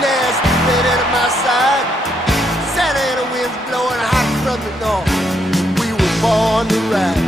west side. Santa Ana winds blowing hot from the north. We were born to ride.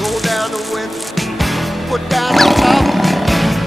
Roll down the window, put down the top.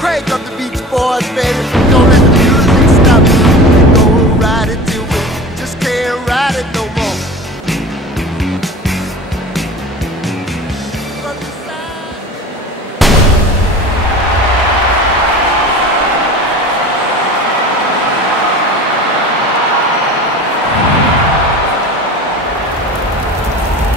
Crank up the beach boys, baby.